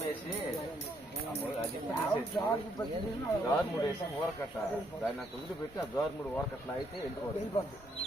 వేసి అది దారి వేసి ఊరకట్ట దాన్ని నాకు వదిలిపెట్టి ఆ దారి గవర్నమెంట్ ఊరకట్ల అయితే వెళ్ళిపోదు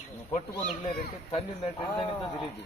నువ్వు పట్టుకొని వదిలేదంటే తన్ని ఎంతనితో తెలియదు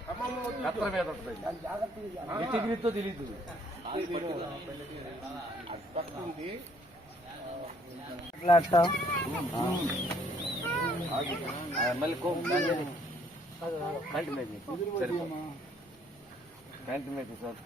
కత్ర మీద ఉంటుంది. డిగ్రీతో తెలియదు మళ్ళీ కంటి మీద కంటి మీద సార్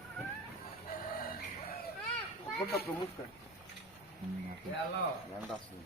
ఎండ వస్తుంది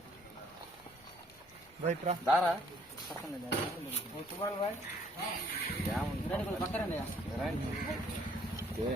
దారా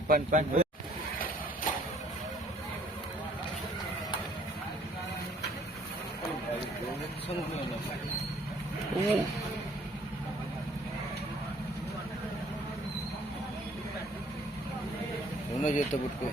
పని పని రెండో చేత్తో పుట్టుకో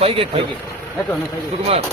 పైకి పైకి సుకుమార్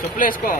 చెప్పులు వేసుకో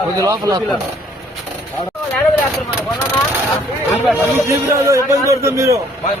కొద్ది లోపల వస్తాను. ఇబ్బంది పడుతుంది మీరు మన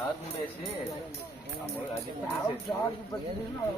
దారి ముడేసి అది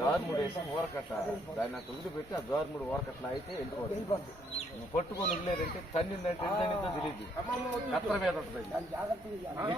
దారి ముడేసి ఊరకట్ట. దాన్ని నాకు వదిలిపెట్టి ఆ దారి ముడి ఊరకట్ల అయితే వెళ్ళిపోతుంది పట్టుకొని వదిలేదంటే తన్నిందంటే దానితో తెలియదు. కత్తర మీద ఉంటుంది.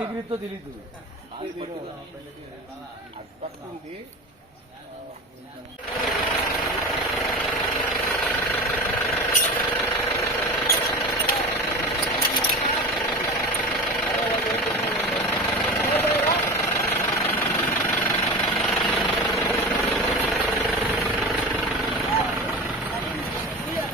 డిగ్రీతో తెలియదు. పట్టింది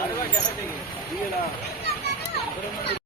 अरे भाई क्या करेंगे? ये ना।